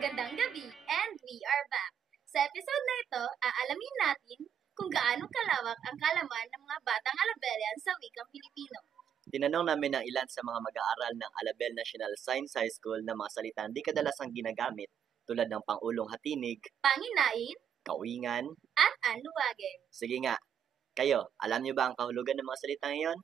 Magandang gabi and we are back. Sa episode na ito, aalamin natin kung gaano kalawak ang kalaman ng mga batang Alabelian sa wikang Pilipino. Tinanong namin ng ilan sa mga mag-aaral ng Alabel National Science High School na mga salitang di kadalasang ginagamit tulad ng pangulong hatinig, Panginain kawingan. at anluwage. Sige nga, kayo, alam niyo ba ang kahulugan ng mga salitang iyon?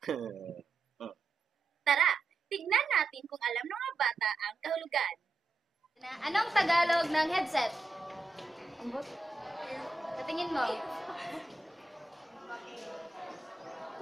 Tara, tignan natin kung alam ng mga bata ang kahulugan. Na, anong Tagalog ng headset? Sa tingin mo?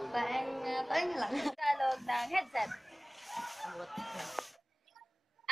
Parang, uh, parang lang. Tagalog ng headset.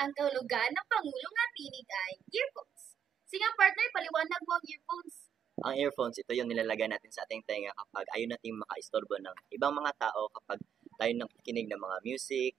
Ang kahulugan ng pangulong at tinig ay earphones. Sige partner, paliwanag mo ang earphones. ang earphones, ito yung nilalagay natin sa ating tenga kapag ayaw nating makaistorbo ng ibang mga tao kapag tayo nakikinig ng mga music,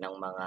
ng mga,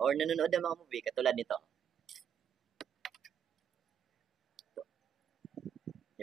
or nanonood ng mga movie, katulad nito.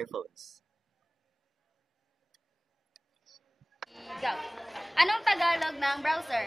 Earphones. Go. Anong Tagalog ng browser?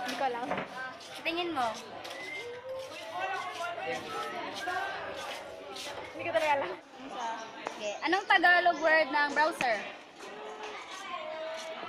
Hindi ko alam. Tingin mo? Hindi ko talaga alam. Okay. Anong Tagalog word ng browser?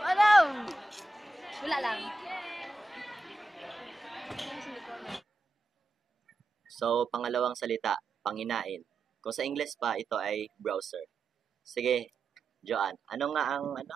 Alam! Wala lang. So, pangalawang salita, panginain. Kung sa English pa, ito ay browser. Sige, Joanne, ano nga ang, ano,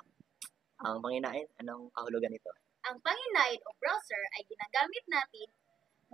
ang panginain? Anong kahulugan nito? Ang panginaid o browser ay ginagamit natin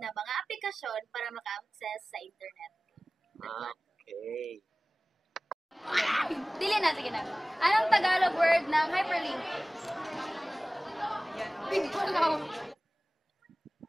na mga aplikasyon para maka-access sa internet. Okay. Dili na, sige na. Anong Tagalog word ng hyperlink? Hindi ko alam.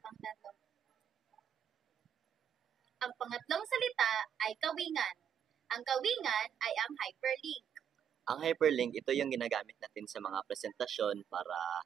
Pangtatlo. Ang pangatlong salita ay kawingan. Ang kawingan ay ang hyperlink. Ang hyperlink, ito yung ginagamit natin sa mga presentasyon para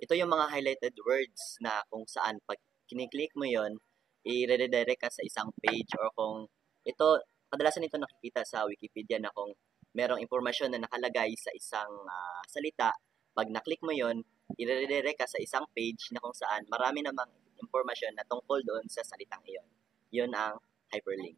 ito yung mga highlighted words na kung saan pag kiniklik mo yon i-redirect ka sa isang page or kung ito, kadalasan ito nakikita sa Wikipedia na kung merong impormasyon na nakalagay sa isang ah, salita, pag naklik mo yon i-redirect ka sa isang page na kung saan marami namang impormasyon na tungkol doon sa salitang iyon. Yun ang hyperlink.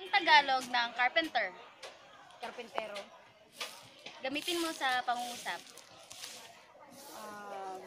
Ang Tagalog ng carpenter. Karpentero. Gamitin mo sa pangungusap. Um,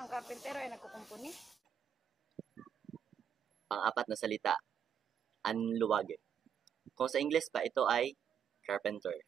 ang karpentero ay nagkukumpuni. Pang-apat na salita, anluwage. Kung sa English pa, ito ay carpenter.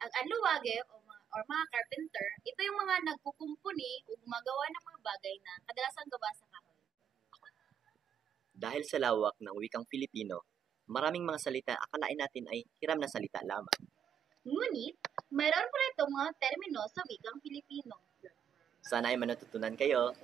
Ang anluwage o or mga carpenter, ito yung mga nagkukumpuni o gumagawa ng mga bagay na kadalasan gawa sa kahoy. Dahil sa lawak ng wikang Filipino, maraming mga salita akalain natin ay hiram na salita lamang. Ngunit, mayroon pa itong mga termino sa wikang Pilipino. Sana ay matutunan kayo.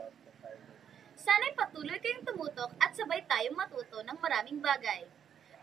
Sana'y patuloy kayong tumutok at sabay tayong matuto ng maraming bagay.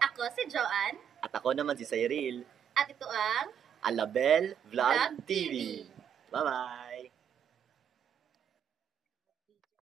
Ako si Joanne At ako naman si Cyril, at ito ang Alabel Vlog Vlog TV. TV. Bye-bye!